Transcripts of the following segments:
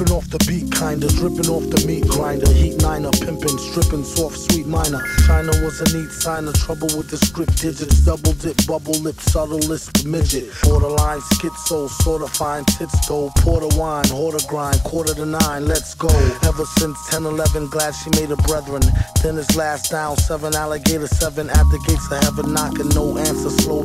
Tripping off the beat, kinda. Dripping off the meat grinder. Heat niner, pimping, stripping, soft, sweet minor. China was a neat sign of trouble with the script digits. Double dip, bubble lip, subtle lisp, midget. Borderline, schizo, sorta fine, tits though. Porter wine, hoarder grind, quarter to nine, let's go. Ever since 10 11, glad she made a brethren. Then his last down, seven alligator, seven at the gates of heaven, knocking, no answer. Slow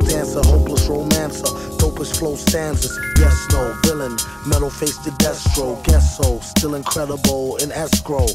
dancer, hopeless romancer, dopest flow stanzas. Yes, no, villain, metal face to Destro. Guess so, still incredible in escrow.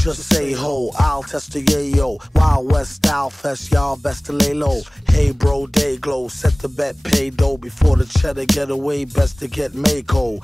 Just say ho, I'll test the yayo. Wild West style fest, y'all best to lay low. Hey bro, day glow, set the bet, pay dough. Before the cheddar get away, best to get Mako.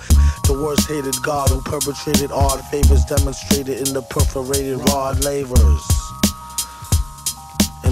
The worst hated god who perpetrated odd favors demonstrated in the perforated Rod Lavers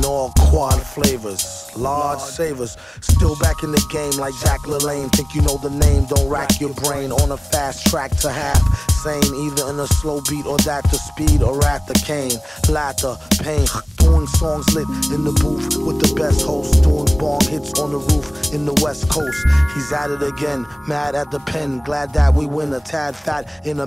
in all quad flavors. Large savers, still back in the game like Jack LaLanne. Think you know the name, don't rack your brain. On a fast track to half, sane, either in a slow beat or that the speed or at the cane. Latter, pain, doing songs lit in the booth with the best host. Doing bong hits on the roof in the west coast. He's at it again, mad at the pen. Glad that we win a tad fat in a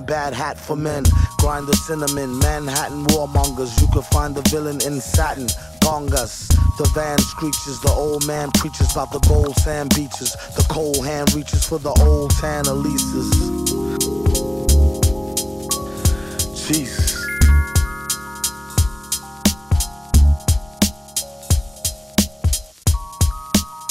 bad hat for men. Grind the cinnamon, Manhattan warmongers. You could find the villain in satin gongas. The van screeches, the old man preaches about the gold sand beaches. The cold hand reaches for the old tan Elises. Jesus.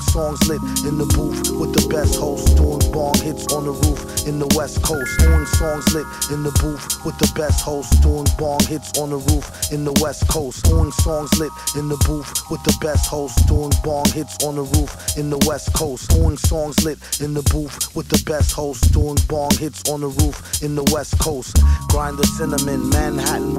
Songs lit in the booth with the best host doing bong hits on the roof in the west coast. Doing songs lit in the booth with the best host doing bong hits on the roof in the west coast. Doing songs lit in the booth with the best host doing bong hits on the roof in the west coast. Doing songs lit in the booth with the best host doing bong hits on the roof in the west coast. Grind the cinnamon manhattan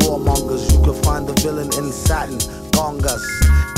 warmongers. You can find the villain in satin gongas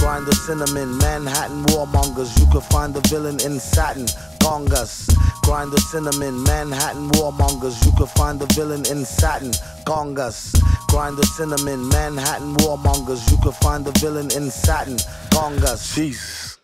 grind the cinnamon manhattan warmongers. You can find the villain in satin gongas. Grind the cinnamon manhattan warmongers. You can find the villain in satin gongas. Grind the cinnamon manhattan warmongers. You can find the villain in satin gongas. Jesus